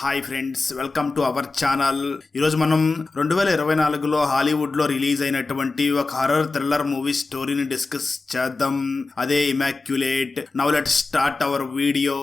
Hi friends welcome to our channel ఈరోజు మనం రెండు వేల ఇరవై నాలుగులో హాలీవుడ్లో రిలీజ్ అయినటువంటి ఒక హర్రర్ థ్రిల్లర్ మూవీ స్టోరీని డిస్కస్ చేద్దాం. అదే Immaculate now let start our video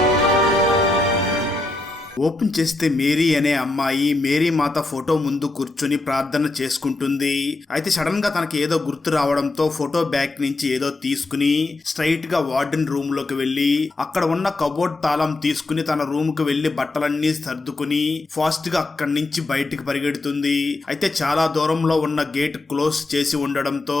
open చేస్తే మేరీ అనే అమ్మాయి మేరీ మాత ఫోటో ముందు కూర్చుని ప్రార్థన చేసుకుంటుంది. అయితే సడన్గా తనకి ఏదో గుర్తు రావడంతో ఫోటో బ్యాక్ నుంచి ఏదో తీసుకుని స్ట్రైట్గా వార్డెన్ రూమ్లోకి వెళ్ళి అక్కడ ఉన్న కబోర్డ్ తాళం తీసుకుని తన రూమ్కు వెళ్ళి బట్టలన్నీ సర్దుకుని ఫాస్ట్గా అక్కడి నుంచి బయటికి పరిగెడుతుంది. అయితే చాలా దూరంలో ఉన్న గేట్ క్లోజ్ చేసి ఉండడంతో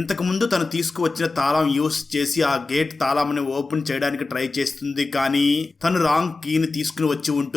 ఇంతకు ముందు తను తీసుకువచ్చిన తాళం యూస్ చేసి ఆ గేట్ తాళంని ఓపెన్ చేయడానికి ట్రై చేస్తుంది కానీ తను రాంగ్ కీని తీసుకుని వచ్చి ఉంటుంది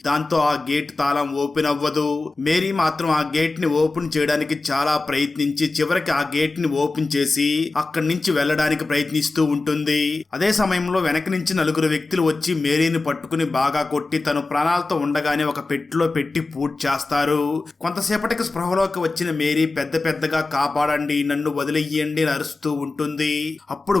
దాంతో ఆ గేట్ తాళం ఓపెన్ అవ్వదు. మేరీ మాత్రం ఆ గేట్ని ఓపెన్ చేయడానికి చాలా ప్రయత్నించి చివరికి ఆ గేట్ని ఓపెన్ చేసి అక్కడి నుంచి వెళ్ళడానికి ప్రయత్నిస్తూ ఉంటుంది. అదే సమయంలో వెనక నుంచి నలుగురు వ్యక్తులు వచ్చి మేరీని పట్టుకుని బాగా కొట్టి తను ప్రాణాలతో ఉండగానే ఒక పెట్టిలో పెట్టి పూట్ చేస్తారు. కొంతసేపటికి స్పృహలోకి వచ్చిన మేరీ పెద్ద పెద్దగా కాపాడండి నన్ను వదిలేయండి అరుస్తూ ఉంటుంది. అప్పుడు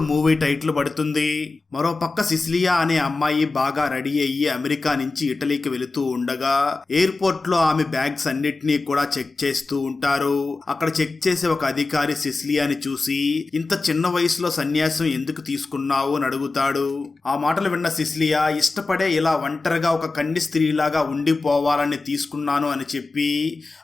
మూవీ టైటిల్ పడుతుంది. మరో పక్క సిసిలియా అనే అమ్మాయి బాగా రెడీ అయ్యి అమెరికా నుంచి ఇటలీకి వెళుతూ ఉండగా ఎయిర్పోర్ట్లో ఆమె బ్యాగ్స్ అన్నిటినీ కూడా చెక్ చేస్తూ ఉంటారు. అక్కడ చెక్ చేసే ఒక అధికారి సిసిలియాని చూసి ఇంత చిన్న వయసులో సన్యాసం ఎందుకు తీసుకున్నావు? అని అడుగుతాడు. ఆ మాటలు విన్న సిస్లియా ఇష్టపడే ఇలా ఒంటరిగా ఒక కన్ని స్త్రీలాగా ఉండిపోవాలని తీసుకున్నాను అని చెప్పి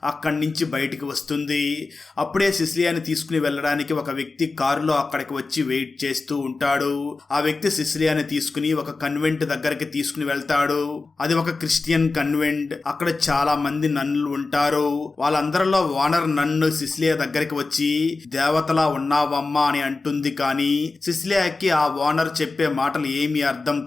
అక్కడి నుంచి బయటికి వస్తుంది. అప్పుడే సిసిలియాని తీసుకుని వెళ్ళడానికి ఒక వ్యక్తి కారులో అక్కడికి వచ్చి వెయిట్ చేస్తూ ఉంటాడు. ఆ వ్యక్తి సిసిలియాని తీసుకుని ఒక కన్వెంట్ దగ్గరికి తీసుకుని వెళ్తాడు. అది ఒక క్రిస్టియన్ కన్వెంట్. అక్కడ చాలా మంది నన్నులు ఉంటారు. వాళ్ళందరిలో వానర్ నన్ను సిసిలియా దగ్గరికి వచ్చి దేవతలా ఉన్నావమ్మా అని అంటుంది. కానీ సిసిలియాకి ఆ ఓనర్ చెప్పే మాటలు ఏమీ అర్థం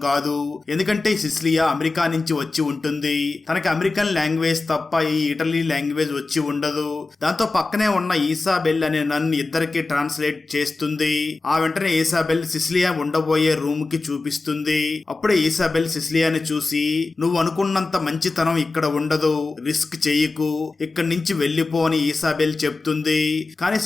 కాదు. ఎందుకంటే సిసిలియా అమెరికా నుంచి వచ్చి ఉంటుంది. తనకి అమెరికన్ లాంగ్వేజ్ తప్ప ఈ ఇటలీ లాంగ్వేజ్ వచ్చి ఉండదు. దాంతో పక్కనే ఉన్న ఈసాబెల్ అనే నన్ను ఇద్దరికి ట్రాన్స్లేట్ చేస్తుంది. ఆ వెంటనే ఈసాబెల్ సిసిలియా ఉండబోయే రూమ్కి చూపిస్తుంది. అప్పుడే ఈసాబెల్ సిసిలియాని చూసి నువ్వు నువ్వు అనుకున్నంత మంచితనం ఇక్కడ ఉండదు. రిస్క్ చెయ్యకు ఇక్కడి నుంచి వెళ్ళిపో అని ఈసాబెల్ చెప్తుంది. కానీ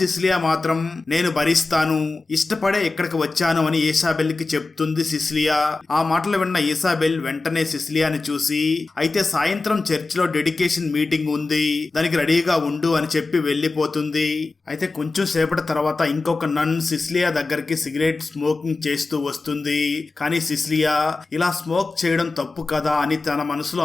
సిసిలియా మాత్రం నేను భరిస్తాను. ఇష్టపడే ఇక్కడికి వచ్చాను అని ఈసాబెల్కి చెప్తుంది సిసిలియా. ఆ మాటలు విన్న ఈసాబెల్ వెంటనే సిసిలియాని చూసి అయితే సాయంత్రం చర్చ్లో డెడికేషన్ మీటింగ్ ఉంది. దానికి రెడీగా ఉండు అని చెప్పి వెళ్ళిపోతుంది. అయితే కొంచెం సేపటి తర్వాత ఇంకొక నన్ సిసిలియా దగ్గరికి సిగరెట్ స్మోకింగ్ చేస్తూ వస్తుంది. కానీ సిసిలియా ఇలా స్మోక్ చేయడం తప్పు కదా అని తన మనసులో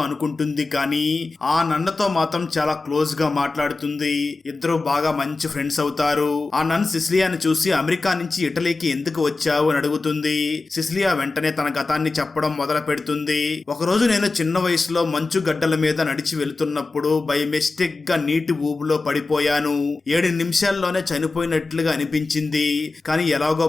అనుకుంటుంది కానీ ఆ నన్నతో మాత్రం చాలా క్లోజ్గా మాట్లాడుతుంది. ఇద్దరు బాగా మంచి ఫ్రెండ్స్ అవుతారు. ఆ నన్ సిసిలియాని చూసి అమెరికా నుంచి ఇటలీకి ఎందుకు వచ్చావు అని అడుగుతుంది. సిసిలియా వెంటనే తన గతాన్ని చెప్పడం మొదలు పెడుతుంది. ఒకరోజు నేను చిన్న వయసులో మంచు గడ్డల మీద నడిచి వెళ్తున్నప్పుడు బై మిస్టేక్గా నీటి ఊబులో పడిపోయాను. ఏడు నిమిషాల్లోనే చనిపోయినట్లుగా అనిపించింది. కానీ ఎలాగో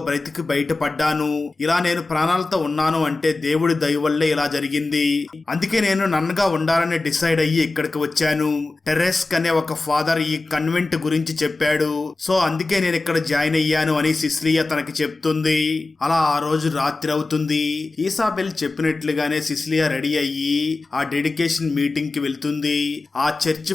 బ్రతికి బయటపడ్డాను. ఇలా నేను ప్రాణాలతో ఉన్నాను అంటే దేవుడి దయ వల్లే ఇలా జరిగింది. అందుకే నేను నన్నగా ఉండాలని డిసైడ్ అయ్యి ఇక్కడికి వచ్చాను. టెరెస్క్ అనే ఒక ఫాదర్ ఈ కన్వెంట్ గురించి చెప్పాడు. సో అందుకే నేను ఇక్కడ జాయిన్ అయ్యాను అని సిస్లియా తనకి చెప్తుంది. అలా ఆ రోజు రాత్రి అవుతుంది. ఈసాబెల్ చెప్పినట్లుగానే సిస్లియా రెడీ అయ్యి ఆ డెడికేషన్ మీటింగ్కి వెళ్తుంది. ఆ చర్చ్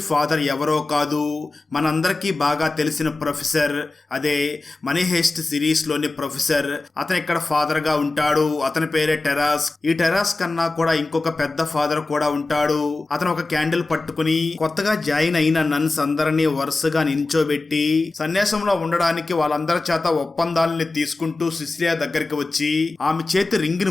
ఫాదర్ ఎవరో కాదు. మనందరికీ బాగా తెలిసిన ప్రొఫెసర్. అదే మనీ హెస్ట్ సిరీస్లోని ప్రొఫెసర్. అతను ఇక్కడ ఫాదర్గా ఉంటాడు. అతని పేరే టెరాస్ ఈ టెరాస్ కన్నా కూడా ఇంకొక పెద్ద ఫాదర్ కూడా ఉంటాడు. అతను ఒక క్యాండిల్ పట్టుకుని కొత్తగా జాయిన్ అయిన నన్స్ అందరినీ వరుసగా నించోబెట్టి సన్యాసంలో ఉండడానికి వాళ్ళందరి చేత ఒప్పందాలని తీసుకుంటూ సిసిలియా దగ్గరికి వచ్చి ఆమె చేతి రింగ్ని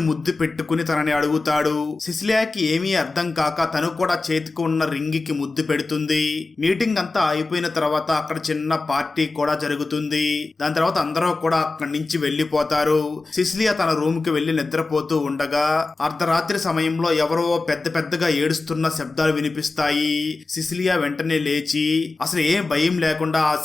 ముద్దు పెట్టుకుని తనని అడుగుతాడు. సిసిలియాకి ఏమీ అర్థం కాక తను కూడా చేతికి ఉన్న రింగ్కి ముద్దు పెడుతుంది. మీటింగ్ అంతా అయిపోయిన తర్వాత అక్కడ చిన్న పార్టీ కూడా జరుగుతుంది. దాని తర్వాత అందరూ కూడా అక్కడి నుంచి వెళ్ళిపోతారు సిసిలియా తన రూమ్కి వెళ్ళి నిద్రపోతూ ఉండగా అర్ధరాత్రి సమయంలో ఎవరో పెద్ద పెద్ద పెద్దగా ఏడుస్తున్న శబ్దాలు వినిపిస్తాయి. సిసిలియా వెంటనే లేచి అసలు ఏం భయం లేకుండా ఆ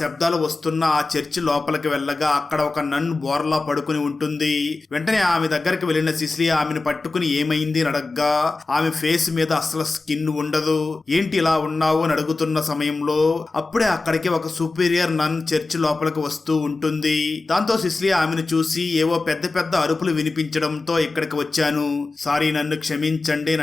శబ్దాలు వస్తున్న ఆ చర్చి లోపలికి వెళ్ళగా అక్కడ ఒక నన్ బోర్లా పడుకుని ఉంటుంది. వెంటనే ఆమె దగ్గరికి వెళ్ళిన సిసిలియా ఆమెను పట్టుకుని ఏమైంది అని అడగ్గా ఆమె ఫేస్ మీద అసలు స్కిన్ ఉండదు. ఏంటి ఇలా ఉన్నావు? అని అడుగుతున్న సమయంలో అప్పుడే అక్కడికి ఒక సుపీరియర్ నన్ చర్చి లోపలికి వస్తూ ఉంటుంది. దాంతో సిసిలియా ఆమెను చూసి ఏవో పెద్ద పెద్ద అరుపులు వినిపించడంతో ఇక్కడికి వచ్చాను. సారీ నన్ను క్షమించండి అని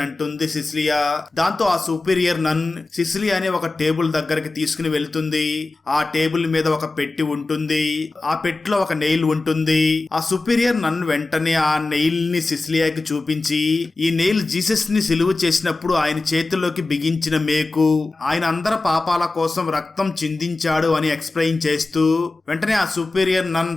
అంటుంది సిసిలియా. దాంతో ఆ సుపీరియర్ నన్ సిసిలియాని ఒక టేబుల్ దగ్గరికి తీసుకుని వెళ్తుంది. ఆ టేబుల్ మీద ఒక పెట్టి ఉంటుంది. ఆ పెట్టిలో ఒక నెయిల్ ఉంటుంది. ఆ సుపీరియర్ నన్ వెంటనే ఆ నెయిల్ని సిసిలియాకి చూపించి ఈ నెయిల్ జీసస్ని సిలువ చేసినప్పుడు ఆయన చేతిలోకి బిగించిన మేకు ఆయన అందరి పాపాల కోసం రక్తం చిందించాడు అని ఎక్స్ప్లెయిన్ చేస్తూ వెంటనే ఆ సుపీరియర్ నన్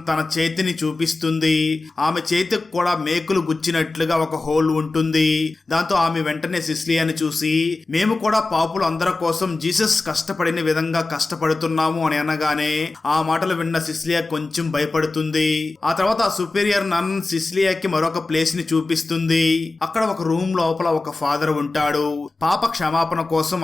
తన చేతిని చూపిస్తుంది. ఆమె చేతికి కూడా మేకులు గుచ్చినట్లుగా ఒక హోల్ ఉంటుంది. దాంతో ఆమె వెంటనే సిస్లియాని చూసి మేము కూడా పాపులు అందరి కోసం జీసస్ కష్టపడిన విధంగా కష్టపడుతున్నాము అని అనగానే ఆ మాటలు విన్న సిస్లియా కొంచెం భయపడుతుంది. ఆ తర్వాత ఆ సుపీరియర్ నన్ సిస్లియాకి మరొక ప్లేస్ని చూపిస్తుంది. అక్కడ ఒక రూమ్ లోపల ఒక ఫాదర్ ఉంటాడు. పాప క్షమాపణ కోసం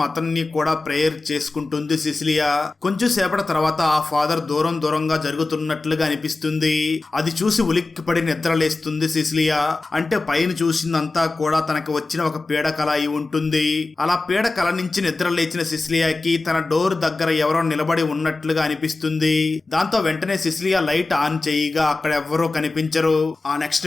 అతన్ని కూడా ప్రేయర్ చేసుకుంటుంది సిసిలియా. కొంచెం సేపటి తర్వాత ఆ ఫాదర్ దూరం దూరంగా జరుగుతున్నట్లుగా అనిపిస్తుంది. అది చూసి ఉలిక్కిపడి నిద్రలేస్తుంది సిసిలియా. అంటే పైన చూసిందంతా కూడా తనకి వచ్చిన ఒక పీడ కళ అయి ఉంటుంది. అలా పీడ కల నుంచి నిద్ర లేచిన సిసిలియాకి తన డోర్ దగ్గర ఎవరో నిలబడి ఉన్నట్లుగా అనిపిస్తుంది. దాంతో వెంటనే సిసిలియా లైట్ ఆన్ చేయగా అక్కడ ఎవరో కనిపించరు. ఆ నెక్స్ట్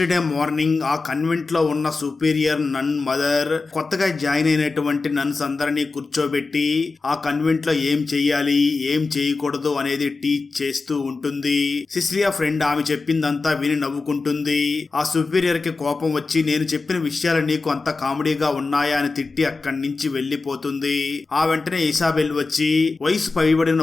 డే మార్నింగ్ ఆ కన్వెంట్లో ఉన్న సుపీరియర్ నన్ మదర్ కొత్తగా జాయిన్ అయినటువంటి నన్స్ అందరినీ కూర్చోబెట్టి ఆ కన్వెంట్లో ఏం చెయ్యాలి ఏం చేయకూడదు అనేది టీచ్ చేస్తూ ఉంటుంది. సిసిలియా ఫ్రెండ్ ఆమె చెప్పిందంతా విని నవ్వుకుంటుంది. ఆ సుపీరియర్కి కోపం వచ్చి నేను చెప్పిన విషయాలు నీకు అంత కామెడీగా ఉన్నాయి అని తిట్టి అక్కడి నుంచి వెళ్ళిపోతుంది ఆ వెంటనే ఇసాబెల్ వచ్చి వయసు పైబడిన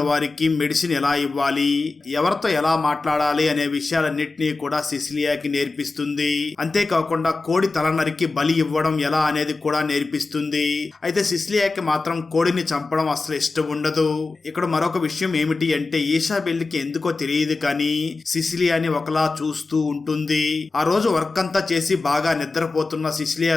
వారికి మెడిసిన్ ఎలా ఇవ్వాలి? ఎవరితో ఎలా మాట్లాడాలి? అనే విషయాలన్నింటినీ కూడా సిసిలియాకి నేర్పిస్తుంది. అంతేకాకుండా కోడి తల నరికి బలి ఇవ్వడం ఎలా అనేది కూడా నేర్పిస్తుంది. అయితే సిసిలియాకి మాత్రం కోడిని చంపడం అసలు ఇష్టం ఉండదు. ఇక్కడ మరొక విషయం ఏమిటి అంటే ఈషాబెల్లికి ఎందుకో తెలియదు కానీ సిసిలియాని ఒకలా చూస్తూ ఉంటుంది. ఆ రోజు వర్క్ అంతా చేసి బాగా నిద్రపోతున్న సిసిలియా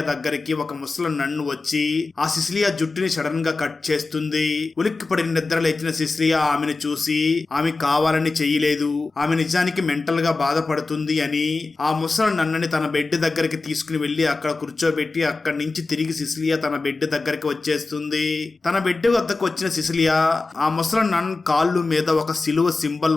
దగ్గరికి ఒక ముసలి కన్ను వచ్చి ఆ సిసిలియా జుట్టుని సడన్గా కట్ చేస్తుంది. ఉలిక్కిపడిన నిద్ర లేచిన సిసిలియా ఆమెను చూసి ఆమె కావాలని చెయ్యలేదు. ఆమె నిజానికి మెంటల్గా బాధపడుతుంది అని ఆ ముసలి నన్నని తన బెడ్ దగ్గరికి తీసుకుని వెళ్ళి అక్కడ కూర్చోబెట్టి అక్కడి నుంచి తిరిగి సిసిలియా తన బెడ్ దగ్గరికి వచ్చేస్తుంది. తన బెడ్ వద్దకు వచ్చిన సిసిలియా ఆ ముసలి నన్ కాళ్ళు మీద ఒక సిలువ సింబల్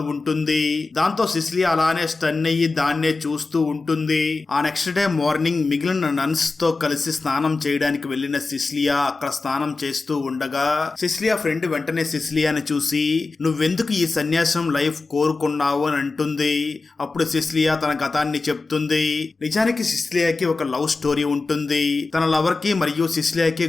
ఉంటుంది. దాంతో సిసిలియా అలానే స్టన్ అయ్యి దాన్నే చూస్తూ ఉంటుంది. ఆ నెక్స్ట్ డే మార్నింగ్ మిగిలిన నన్స్తో కలిసి స్నానం చేయడానికి వెళ్ళిన సిస్లియా అక్కడ స్నానం చేస్తూ ఉండగా సిస్లియా ఫ్రెండ్ వెంటనే సిస్లియాని చూసి నువ్వెందుకు ఈ సన్యాసం లైఫ్ కోరుకున్నావు? అని అంటుంది. అప్పుడు సిస్లియా తన గతాన్ని చెప్తుంది. నిజానికి సిస్లియాకి ఒక లవ్ స్టోరీ ఉంటుంది. తన లవర్కి మరియు సిస్లియాకి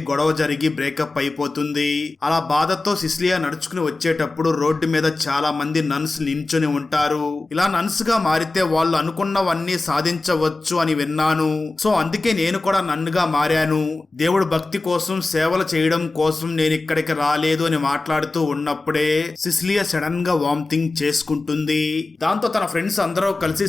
గొడవ జరిగి బ్రేకప్ అయిపోతుంది. అలా బాధతో సిస్లియా నడుచుకుని వచ్చేటప్పుడు రోడ్డు మీద చాలా మంది నన్స్ నించుని ఉంటారు. ఇలా నన్స్గా మారితే వాళ్ళు అనుకున్నవన్నీ సాధించవచ్చు అని విన్నాను. సో అందుకే నేను కూడా నన్నుగా మారాను. దేవుడు దేవుడు భక్తి కోసం సేవలు చేయడం కోసం నేను ఇక్కడికి రాలేదు అని మాట్లాడుతూ ఉన్నప్పుడే సిసిలియా సడన్గా వామిటింగ్ చేసుకుంటుంది. దాంతో తన ఫ్రెండ్స్ అందరూ కలిసి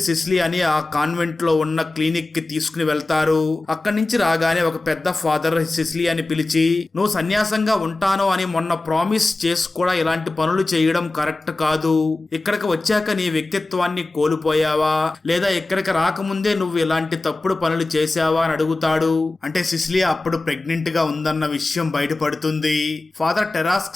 సిసిలియాని ఆ కాన్వెంట్లో ఉన్న క్లినిక్కి తీసుకుని వెళ్తారు. అక్కడి నుంచి రాగానే ఒక పెద్ద ఫాదర్ సిసిలియాని పిలిచి నువ్వు సన్యాసంగా ఉంటాను అని మొన్న ప్రామిస్ చేసి కూడా ఇలాంటి పనులు చేయడం కరెక్ట్ కాదు. ఇక్కడికి వచ్చాక నీ వ్యక్తిత్వాన్ని కోల్పోయావా? లేదా ఇక్కడికి రాకముందే నువ్వు ఇలాంటి తప్పుడు పనులు చేశావా? అని అడుగుతాడు. అంటే సిస్లియా అప్పుడు ప్రెగ్నెంట్గా ఉందన్న విషయం బయటపడుతుంది. ఫాదర్ టెరాస్క్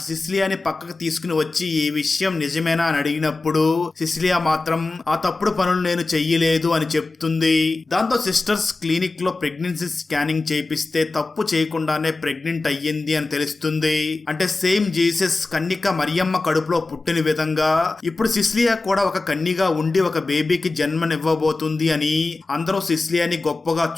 సిసిలియాని పక్కకు తీసుకుని వచ్చి ఈ విషయం నిజమేనా అని అడిగినప్పుడు సిసిలియా మాత్రం ఆ తప్పుడు పనులు నేను చెయ్యలేదు అని చెప్తుంది. దాంతో సిస్టర్స్ క్లినిక్లో ప్రెగ్నెన్సీ స్కానింగ్ చేపిస్తే తప్పు చేయకుండానే ప్రెగ్నెంట్ అయ్యింది అని తెలుస్తుంది. అంటే సేమ్ జీసస్ కన్నిక మరియమ్మ కడుపులో పుట్టిన విధంగా ఇప్పుడు సిస్లియా కూడా ఒక కన్నిగా ఉండి ఒక బేబీకి జన్మనివ్వబోతుంది అని అందరూ సిస్లియాని గొప్పగా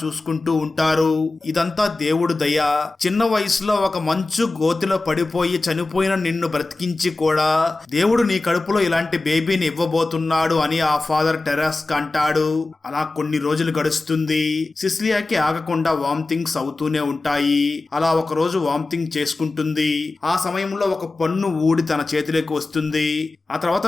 చూసుకుంటూ ఉంటారు. ఇదంతా దేవుడు దయ చిన్న వయసులో ఒక మంచు గోతిలో పడిపోయి చనిపోయిన నిన్ను బ్రతికించి కూడా దేవుడు నీ కడుపులో ఇలాంటి బేబీని ఇవ్వబోతున్నాడు అని ఆ ఫాదర్ టెరాస్ అంటాడు. అలా కొన్ని రోజులు గడుస్తుంది. సిస్లియాకి ఆగకుండా వామిటింగ్స్ అవుతూనే ఉంటాయి. అలా ఒక రోజు వామిటింగ్ చేసుకుంటుంది. ఆ సమయంలో ఒక పన్ను ఊడి తన చేతిలోకి వస్తుంది. ఆ తర్వాత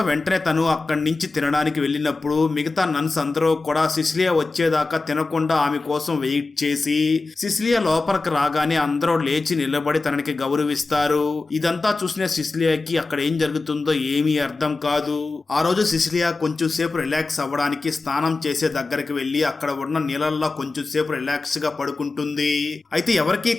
వెంటనే తను అక్కడి నుంచి తినడానికి వెళ్ళినప్పుడు మిగతా నన్స్ అందరూ కూడా సిసిలియా వచ్చేదాకా తినకుండా ఆమె కోసం వెయిట్ చేసి సిసిలియా లోపలికి రాగానే అందరూ లేచి నిలబడి తనకి గౌరవిస్తారు. ఇదంతా చూసిన సిసిలియాకి అక్కడ ఏం జరుగుతుందో ఏమీ అర్థం కాదు. ఆ రోజు సిసిలియా కొంచెం సేపు రిలాక్స్ అవ్వడానికి స్నానం చేసే దగ్గరికి వెళ్ళి అక్కడ ఉన్న నీళ్ళల్లో కొంచెం సేపు రిలాక్స్గా పడుకుంటుంది. అయితే ఎవరికీ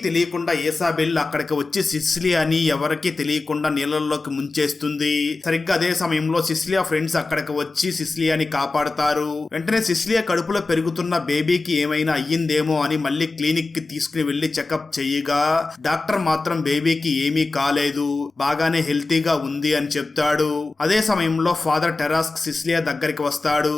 తెలియకుండా ఏసాబెల్ అక్కడికి వచ్చి సిసిలియాని ఎవరికీ తెలియకుండా నీళ్ళల్లోకి ముంచేస్తుంది. సరిగ్గా అదే సమయంలో సిసిలియా ఫ్రెండ్స్ అక్కడికి వచ్చి సిసిలియాని కాపాడతారు. వెంటనే సిసిలియా కడుపులో పెరుగుతున్న బేబీకి ఏమైనా అయ్యిందేమో అని మళ్ళీ క్లినిక్కి తీసుకుని వెళ్ళి చెకప్ చెకప్ చేయగా డాక్టర్ మాత్రం బేబీకి ఏమీ కాలేదు బాగానే హెల్తీగా ఉంది అని చెప్తాడు. అదే సమయంలో ఫాదర్ టెరాస్క్ సిసిలియా దగ్గరికి వస్తాడు.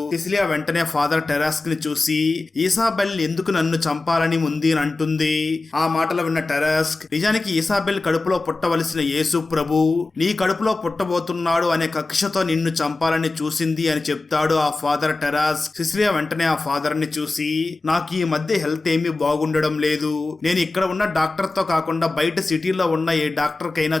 సిసిలియా వెంటనే ఫాదర్ టెరాస్క్ని చూసి ఈసాబెల్ ఎందుకు నన్ను చంపాలని ఉంది అని అంటుంది. ఆ మాటలు విన్న టెరాస్క్ నిజానికి ఈసాబెల్ కడుపులో పుట్టవలసిన యేసు ప్రభు నీ కడుపులో పుట్టబోతున్నాడు అనే కక్షతో నిన్ను చంపాలని చూసింది అని చెప్తాడు ఆ ఫాదర్ టెరాస్ సిసిలియా వెంటనే ఆ ఫాదర్ని చూసి నాకు ఈ మధ్య హెల్త్ ఏమీ బాగుండడం లేదు. నేను ఇక్కడ ఉన్న డాక్టర్తో కాకుండా బయట సిటీలో ఉన్న ఏ డాక్టర్ కైనా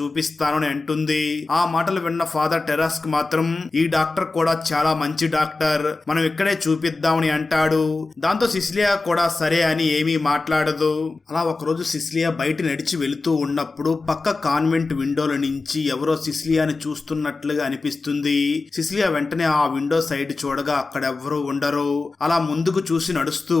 చూపిస్తానని అంటుంది. ఆ మాటలు విన్న ఫాదర్ టెరాస్కి మాత్రం ఈ డాక్టర్ కూడా చాలా మంచి డాక్టర్. మనం ఇక్కడే చూపిద్దామని అంటాడు. దాంతో సిసిలియా కూడా సరే అని ఏమీ మాట్లాడదు. అలా ఒకరోజు సిసిలియా బయట నడిచి వెళుతూ ఉన్నప్పుడు పక్క కాన్వెంట్ విండోల నుంచి ఎవరో సిసిలియాని చూస్తున్నట్లుగా అనిపిస్తుంది. సిసిలియా వెంటనే ఆ విండో సైడ్ చూడగా అక్కడ ఎవరూ ఉండరు. అలా ముందుకు చూసి నడుస్తూ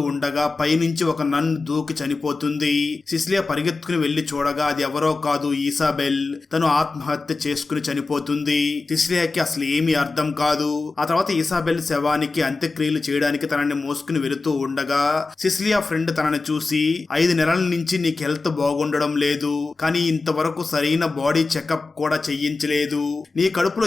ఉండగా పైనుంచి ఒక నన్ను దూకి చనిపోతుంది. సిసిలియా పరిగెత్తుకుని వెళ్ళి చూడగా అది ఎవరో కాదు ఈసాబెల్. తను ఆత్మహత్య చేసుకుని చనిపోతుంది. సిసిలియాకి అసలు ఏమీ అర్థం కాదు. ఆ తర్వాత ఈసాబెల్ శవానికి అంత్యక్రియలు చేయడానికి తనని మోసుకుని వెళుతూ ఉండగా సిసిలియా ఫ్రెండ్ తనని చూసి ఐదు నెలల నుంచి నీకు హెల్త్ బాగుండడం లేదు. కానీ ఇంతవరకు సరైన బాడీ చెకప్ కూడా చెయ్యించలేదు నీ కడుపులో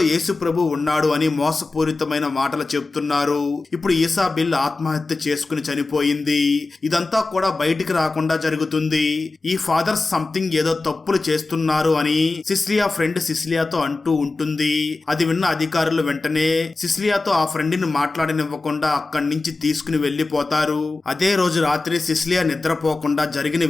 యేసు ప్రభు ఉన్నాడు అని మోసపూరితమైన మాటలు చెప్తున్నారు. ఇప్పుడు ఈసాబెల్ ఆత్మహత్య చేసుకుని చనిపోయింది. ఇదంతా కూడా బయటికి రాకుండా జరుగుతుంది. ఈ ఫాదర్ సంథింగ్ ఏదో తప్పులు చేస్తున్నారు అని సిసిలియా ఫ్రెండ్ సిసిలియాతో అంటూ ఉంటుంది. అది విన్న అధికారులు వెంటనే సిసిలియాతో ఆ ఫ్రెండ్ని మాట్లాడనివ్వకుండా అక్కడి నుంచి తీసుకుని వెళ్ళిపోతారు అదే రోజు రాత్రి సిసిలియా నిద్రపోకుండా జరిగిన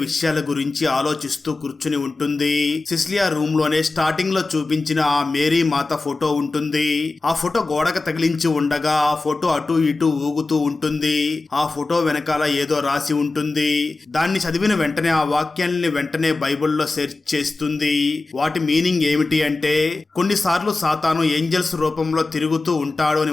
విషయాల గురించి ఆలోచిస్తూ కూర్చుని ఉంటుంది. సిసిలియా రూమ్లోనే స్టార్టింగ్లో చూపించిన ఆ మేరీ మాత ఫోటో ఉంటుంది. ఆ ఫోటో గోడకు తగిలించి ఉండగా ఆ ఫోటో అటు ఇటు ఊగుతూ ఉంటుంది. ఆ ఫోటో వెనకాల ఏదో రాసి ఉంటుంది. దాన్ని చదివిన వెంటనే ఆ వాక్యాల్ని వెంటనే బైబిల్లో సెర్చ్ చేస్తుంది. వాటి మీనింగ్ ఏమిటి అంటే కొన్నిసార్లు సాతాను ఏంజల్స్ రూపంలో తిరుగుతూ ఉంటాడు అని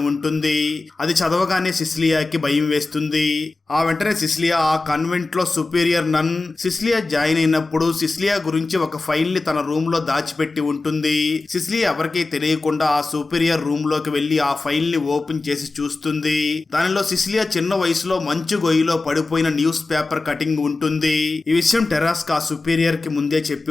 ఉంటుంది. అది చదవగానే సిసిలియాకి భయం వేస్తుంది. ఆ వెంటనే సిస్లియా ఆ కాన్వెంట్లో సుపీరియర్ నన్ సిస్లియా జాయిన్ అయినప్పుడు సిస్లియా గురించి ఒక ఫైల్ని తన రూమ్లో దాచిపెట్టి ఉంటుంది. సిస్లియా ఎవరికీ తెలియకుండా ఆ సుపీరియర్ రూమ్లోకి వెళ్ళి ఆ ఫైల్ని ఓపెన్ చేసి చూస్తుంది. దానిలో సిస్లియా చిన్న వయసులో మంచు గొయ్యిలో పడిపోయిన న్యూస్ పేపర్ కటింగ్ ఉంటుంది. ఈ విషయం టెరాస్ ఆ సుపీరియర్కి ముందే చెప్పి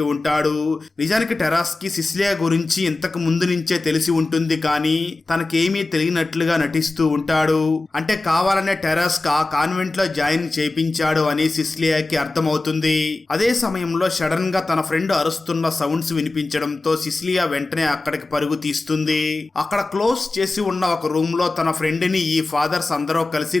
ఉంటాడు. నిజానికి టెరాస్కి సిస్లియా గురించి ఇంతకు ముందు నుంచే తెలిసి ఉంటుంది కానీ తనకేమీ తెలియనట్లుగా నటిస్తూ ఉంటాడు. అంటే కావాలనే టెరాస్ ఆ కాన్వెంట్ లో జాయిన్ చేయించాడు అని సిస్లియాకి అర్థమవుతుంది. అదే సమయంలో సడన్గా తన ఫ్రెండ్ అరుస్తున్న సౌండ్స్ వినిపించడంతో సిస్లియా వెంటనే అక్కడికి పరుగు తీస్తుంది. అక్కడ క్లోజ్ చేసి ఉన్న ఒక రూమ్లో తన ఫ్రెండ్ని ఈ ఫాదర్స్ అందరూ కలిసి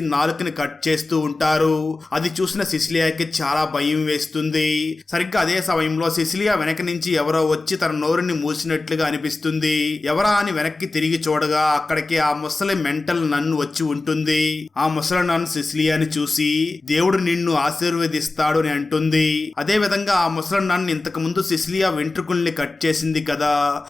నాలుకని కట్ చేస్తూ ఉంటారు. అది చూసిన సిసిలియాకి చాలా భయం వేస్తుంది. సరిగ్గా అదే సమయంలో సిసిలియా వెనక నుంచి ఎవరో వచ్చి తన నోరుని మూసినట్లుగా అనిపిస్తుంది. ఎవరా అని వెనక్కి తిరిగి చూడగా అక్కడికి ఆ ముసలి మెంటల్ నన్ను వచ్చి ఉంటుంది. ఆ ముసలి నన్ను సిసిలియాని చూసి దేవుడు నిన్ను ఆశీర్వదిస్తాడు అని అంటుంది. అదే విధంగా ఆ ముసలి నన్ను ఇంతకు ముందు సిసిలియా వెంట్రుకుల్ని కట్ చేసింది కదా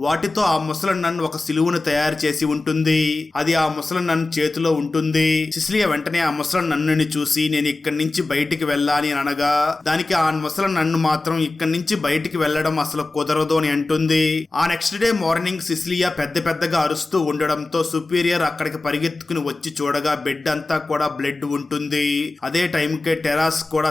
వాటితో ఆ ముసలి నన్ను ఒక సిలువును తయారు చేసి ఉంటుంది. అది ఆ ముసలి నన్ను చేతిలో ఉంటుంది. సిసిలియా వెంటనే ఆ ముసలి నన్నుని చూసి నేను ఇక్కడి నుంచి బయటికి వెళ్ళాలి అని అనగా దానికి ఆ ముసలి నన్ను మాత్రం ఇక్కడి నుంచి బయటికి వెళ్ళడం అసలు కుదరదు అని అంటుంది. ఆ నెక్స్ట్ డే మార్నింగ్ సిసిలియా పెద్ద పెద్దగా అరుస్తూ ఉండడంతో సుపీరియర్ అక్కడికి పరిగెత్తుకుని వచ్చి చూడగా బెడ్ అంతా కూడా బ్లడ్ ఉంటుంది. అదే టైంకే టెరాస్ కూడా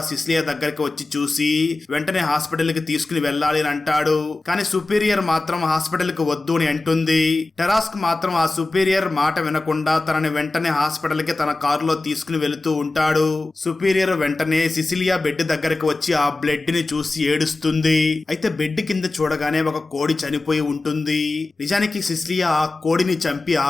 సిసిలియా దగ్గరికి వచ్చి చూసి వెంటనే హాస్పిటల్కి తీసుకుని వెళ్ళాలి అని అంటాడు. కానీ సుపీరియర్ మాత్రం హాస్పిటల్కి వద్దు అని అంటుంది. టెరాస్ మాత్రం ఆ సుపీరియర్ మాట వినకుండా తనని వెంటనే హాస్పిటల్కి తన కారులో తీసుకుని వెళుతూ ఉంటాడు. సుపీరియర్ వెంటనే సిసిలియా బెడ్ దగ్గరకు వచ్చి ఆ బ్లడ్ని చూసి ఏడుస్తుంది. అయితే బెడ్ కింద చూడగానే ఒక కోడి చనిపోయి ఉంటుంది. నిజానికి సిసిలియా ఆ కోడిని చంపి ఆ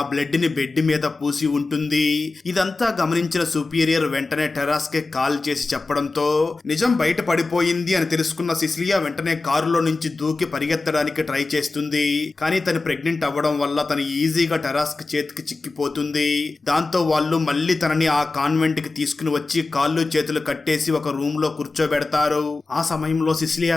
బ్లడ్ని బెడ్ మీద పూసి ఉంటుంది. ఇదంతా గమనించిన సుపీరియర్ వెంటనే టెరాస్కి కాల్ చేసి చెప్పడంతో నిజం బయట పడిపోయింది అని తెలుసుకున్న సిసిలియా వెంటనే కారులో నుంచి దూకి పరిగెత్తడానికి ట్రై చేస్తుంది. కానీ తను ప్రెగ్నెంట్ అవ్వడం వల్ల తను ఈజీగా టెరాస్కి చేతికి చిక్కిపోతుంది. దాంతో వాళ్ళు మళ్ళీ తనని ఆ కాన్వెంట్కి తీసుకుని వచ్చి కాళ్ళు చేతులు కట్టేసి ఒక రూమ్లో కూర్చోబెడతారు. ఆ సమయంలో సిసిలియా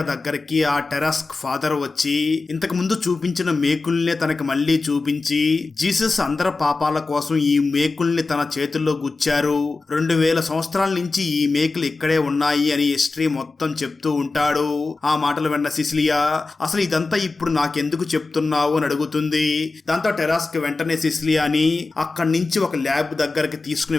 దగ్గరికి ఆ టెరాస్ ఫాదర్ వచ్చి ఇంతకు ముందు చూపించిన మేకుల్నే తనకి మళ్ళీ చూపించి జీసస్ అందరి పాపాల కోసం ఈ మేకుల్ని తన చేతుల్లో గుచ్చారు. రెండు వేల సంవత్సరాల నుంచి ఈ మేకలు ఇక్కడే ఉన్నాయి అని హిస్టరీ మొత్తం చెప్తూ ఉంటాడు. ఆ మాటలు విన్న సిసిలియా అసలు ఇదంతా ఇప్పుడు నాకెందుకు చెప్తున్నావు? అని అడుగుతుంది. దాంతో టెరాస్కి వెంటనే సిసిలియాని అక్కడి నుంచి ఒక ల్యాబ్ దగ్గరికి తీసుకుని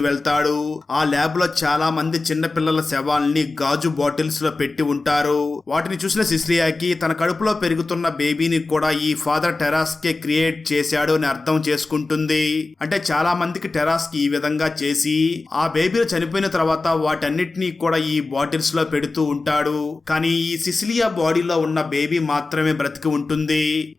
వెళ్తాడు. ఆ ల్యాబ్లో చాలా మంది చిన్న పిల్లల శవాల్ని గాజు బాటిల్స్లో పెట్టి పెట్టి ఉంటారు. వాటిని చూసిన సిసిలియాకి తన కడుపులో పెరుగుతున్న బేబీని కూడా ఈ ఫాదర్ టెరాస్ కే క్రియేట్ చేశాడు అని అర్థం చేసుకుంటుంది. అంటే చాలా మందికి టెరాస్కి ఈ విధంగా చేసి ఆ బేబీలు చనిపోయిన తర్వాత వాటన్నిటినీ కూడా ఈ బాటిల్స్లో పెడుతూ ఉంటాడు. కానీ ఈ సిసిలియా బాడీలో ఉన్న బేబీ మాత్రమే బ్రతికి ఉంటుంది.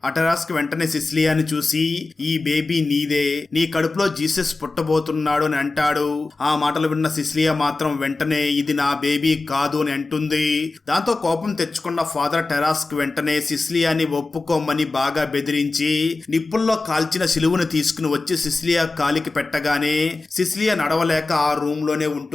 ఆ టెరాస్కి వెంటనే సిసిలియాని చూసి ఈ బేబీ నీదే నీ కడుపులో జీసస్ పుట్టబోతున్నాడు అని అంటాడు. ఆ మాటలు విన్న సిసిలియా మాత్రం వెంటనే ఇది నా బేబీ కాదు అని అంటుంది. దాంతో కోపం తెచ్చుకున్న ఫాదర్ టెరాస్క్ వెంటనే సిసిలియాని ఒప్పుకోమని బాగా బెదిరించి నిప్పుల్లో కాల్చిన సిలువును తీసుకుని వచ్చి సిసిలియా కాలికి పెట్టగానే సిసిలియా నడవలేక ఆ రూమ్లోనే ఉంటుంది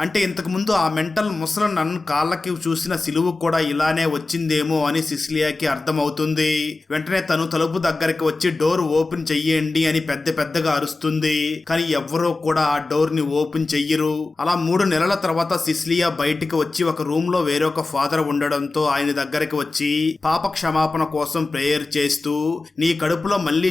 అంటే ఇంతకు ముందు ఆ మెంటల్ ముసలి నన్ను కాళ్ళకి చూసిన సిలువు కూడా ఇలానే వచ్చిందేమో అని సిసిలియాకి అర్థమవుతుంది. వెంటనే తను తలుపు దగ్గరికి వచ్చి డోర్ ఓపెన్ చెయ్యండి అని పెద్ద పెద్దగా అరుస్తుంది. కానీ ఎవ్వరూ కూడా ఆ డోర్ని ఓపెన్ చెయ్యరు. అలా మూడు నెలల తర్వాత సిసిలియా బయటికి వచ్చి ఒక రూమ్లో వేరొక ఫాదర్ ఉండడంతో ఆయన దగ్గరికి వచ్చి పాప క్షమాపణ కోసం ప్రేయర్ చేస్తూ నీ కడుపులో మళ్ళీ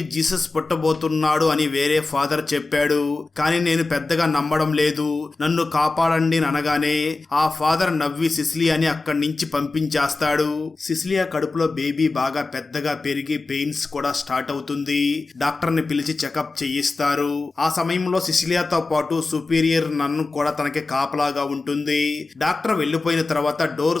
జీసస్ పుట్టబోతున్నాడు అని వేరే ఫాదర్ చెప్పాడు. కానీ నేను పెద్దగా నమ్మడం లేదు. నన్ను కాపాడండి అనగానే ఆ ఫాదర్ నవ్వి సిసిలియాని అక్కడి నుంచి పంపించేస్తాడు. సిసిలియా కడుపులో బేబీ బాగా పెద్దగా పెరిగి పెయిన్స్ కూడా స్టార్ట్ అవుతుంది. డాక్టర్ని పిలిచి చెకప్ చేయిస్తారు. ఆ సమయంలో సిసిలియాతో పాటు సుపీరియర్ నన్ను కూడా తనకి కాపలాగా ఉంటుంది. డాక్టర్ వెళ్ళిపోయిన తర్వాత డోర్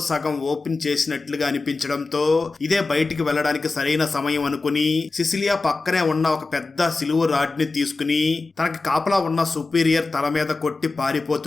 సగం ఓపెన్ చేసినట్లుగా అనిపించడంతో ఇదే బయటికి వెళ్ళడానికి సరైన సమయం అనుకుని సిసిలియా పక్కనే ఉన్న ఒక పెద్ద సిలువు రాడ్ని తీసుకుని తనకి కాపలా ఉన్న సుపీరియర్ తల మీద కొట్టి పారిపోతుంది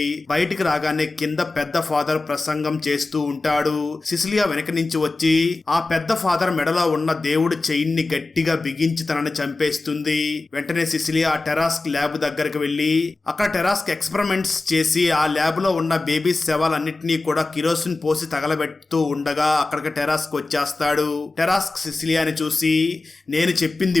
బయటికి రాగానే కింద పెద్ద ఫాదర్ ప్రసంగం చేస్తూ ఉంటాడు. సిసిలియా వెనక నుంచి వచ్చి ఆ పెద్ద ఫాదర్ మెడలో ఉన్న దేవుడి చైన్ని గట్టిగా బిగించి తనని చంపేస్తుంది. వెంటనే సిసిలియా ఆ టెరాస్ ల్యాబ్ దగ్గరకు వెళ్ళి అక్కడ టెరాస్ ఎక్స్పెరిమెంట్స్ చేసి ఆ ల్యాబ్లో ఉన్న బేబీ శవాలన్నింటినీ కూడా కిరోసిన్ పోసి తగలబెడుతూ ఉండగా అక్కడికి టెరాస్క్ వచ్చేస్తాడు. టెరాస్ సిసిలియాని చూసి నేను చెప్పింది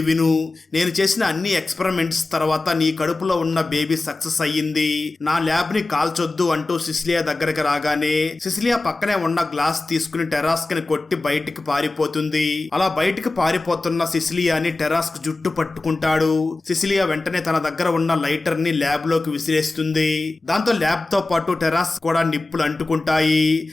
విను. నేను చేసిన అన్ని ఎక్స్పెరిమెంట్స్ తర్వాత నీ కడుపులో ఉన్న బేబీ సక్సెస్ అయ్యింది. నా ల్యాబ్ ని కాల్చొద్దు అంటూ సిసిలియా దగ్గరకు రాగానే సిసిలియా పక్కనే ఉన్న గ్లాస్ తీసుకుని టెరాస్ని కొట్టి బయటికి పారిపోతుంది. అలా బయటికి పారిపోతున్న సిసిలియాని టెరాస్కు జుట్టు పట్టుకుంటాడు. సిసిలియా వెంటనే తన దగ్గర ఉన్న లైటర్ని ల్యాబ్లోకి విసిరేస్తుంది. దాంతో ల్యాబ్తో పాటు టెరాస్ కూడా నిప్పులు అంటుకుంటాయి.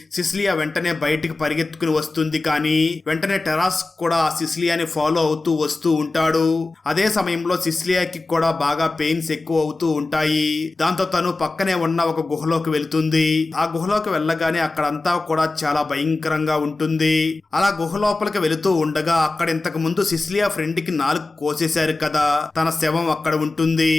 సిసిలియా వెంటనే బయటికి పరిగెత్తుకుని వస్తుంది కానీ వెంటనే టెరాస్ కూడా ఆ సిసిలియాని ఫాలో అవుతూ వస్తూ ఉంటాడు. అదే సమయంలో సిసిలియాకి కూడా బాగా పెయిన్స్ ఎక్కువ అవుతూ ఉంటాయి. దాంతో తను పక్క పక్కనే ఉన్న ఒక గుహలోకి వెళ్తుంది. ఆ గుహలోకి వెళ్ళగానే అక్కడంతా కూడా చాలా భయంకరంగా ఉంటుంది. అలా గుహ లోపలికి వెళుతూ ఉండగా అక్కడ ఇంతకు ముందు సిసిలియా ఫ్రెండ్కి నాలుగు కోసేశారు కదా. తన శవం అక్కడ ఉంటుంది.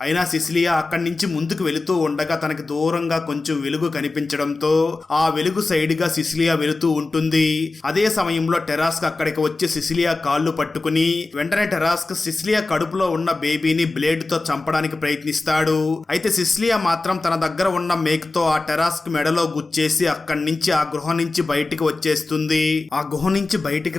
అయినా సిసిలియా అక్కడి నుంచి ముందుకు వెళుతూ ఉండగా తనకి దూరంగా కొంచెం వెలుగు కనిపించడంతో ఆ వెలుగు సైడ్గా సిసిలియా వెళుతూ ఉంటుంది. అదే సమయంలో టెరాస్ అక్కడికి వచ్చి సిసిలియా కాళ్ళు పట్టుకుని వెంటనే టెరాస్ సిసిలియా కడుపులో ఉన్న బేబీని బ్లేడ్తో చంపడానికి ప్రయత్నిస్తాడు. అయితే సిసిలియా మాత్రం తన దగ్గర ఉన్న మేక్ ఆ టెరాస్ టెరాస్క్ మెడలో గుచ్చేసి అక్కడి నుంచి ఆ గృహ నుంచి బయటికి వచ్చేస్తుంది. ఆ గుహ నుంచి బయటికి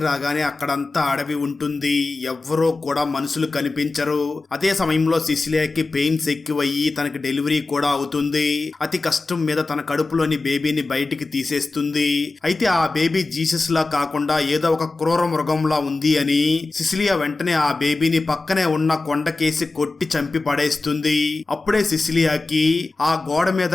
రాగానే అక్కడంతా అడవి ఉంటుంది. ఎవ్వరూ కూడా మనుషులు కనిపించరు. అదే సమయంలో సిసిలియాకి పెయిన్స్ ఎక్కువయ్యి తనకి డెలివరీ కూడా అవుతుంది. అతి కష్టం మీద తన కడుపులోని బేబీని బయటికి తీసేస్తుంది. అయితే ఆ బేబీ జీసస్ లా కాకుండా ఏదో ఒక క్రూర మృగంలా ఉంది అని సిసిలియా వెంటనే ఆ బేబీని పక్కనే ఉన్న కొండకేసి కొట్టి చంపి పడేస్తుంది. అప్పుడే సిసిలియాకి ఆ ఆ గోడ మీద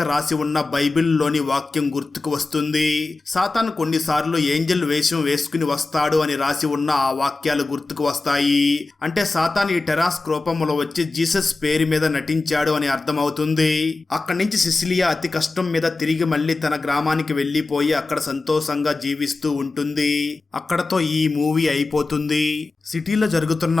రాసి ఉన్న బైబిల్లోని వాక్యం గుర్తుకు వస్తుంది. సాతాన్ కొన్నిసార్లు ఏంజల్ వేషం వేసుకుని వస్తాడు అని రాసి ఉన్న ఆ వాక్యాలు గుర్తుకు వస్తాయి. అంటే సాతాన్ ఈ టెరాస్ క్రూపంలో వచ్చి జీసస్ పేరు మీద నటించాడు అని అర్థమవుతుంది. అక్కడి నుంచి సిసిలియా అతి కష్టం మీద తిరిగి మళ్ళీ తన గ్రామానికి వెళ్ళిపోయి అక్కడ సంతోషంగా జీవిస్తూ ఉంటుంది. అక్కడతో ఈ మూవీ అయిపోతుంది. సిటీలో జరుగుతున్న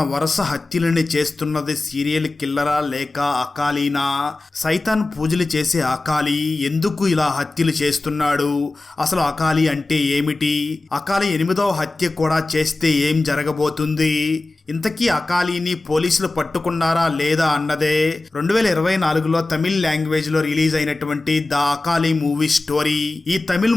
వరుస హత్యలని చేస్తున్నది సీరియల్ కిల్లరా లేక అకాలీనా? సైతాన్ పూజలు చేసే అకాలి ఎందుకు ఇలా హత్యలు చేస్తున్నాడు? అసలు అకాలి అంటే ఏమిటి? అకాలి ఎనిమిదవ హత్య కూడా చేస్తే ఏం జరగబోతుంది? ఇంతకీ అకాలీని పోలీసులు పట్టుకున్నారా లేదా అన్నదే రెండు వేల ఇరవై నాలుగులో తమిళ్ లాంగ్వేజ్లో రిలీజ్ అయినటువంటి ద అకాలీ మూవీ స్టోరీ. ఈ తమిళ్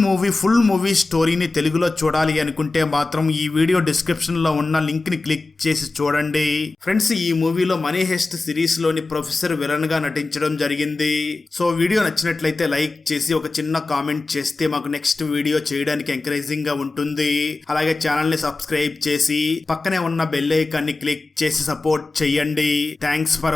మూవీ ఫుల్ మూవీ స్టోరీని తెలుగులో చూడాలి అనుకుంటే మాత్రం ఈ వీడియో డిస్క్రిప్షన్లో ఉన్న లింక్ని క్లిక్ చేసి చూడండి. ఫ్రెండ్స్ ఈ మూవీలో మనీ హెస్ట్ సిరీస్లోని ప్రొఫెసర్ విలన్గా నటించడం జరిగింది. సో వీడియో నచ్చినట్లయితే లైక్ చేసి ఒక చిన్న కామెంట్ చేస్తే మాకు నెక్స్ట్ వీడియో చేయడానికి ఎంకరేజింగ్గా ఉంటుంది. అలాగే ఛానల్ని సబ్స్క్రైబ్ చేసి పక్కనే ఉన్న బెల్ ఐకాన్ ని క్లిక్ చేసి సపోర్ట్ చేయండి థ్యాంక్స్ ఫర్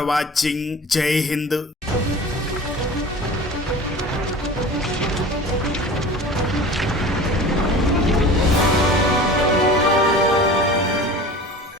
వాచింగ్. జై హింద్.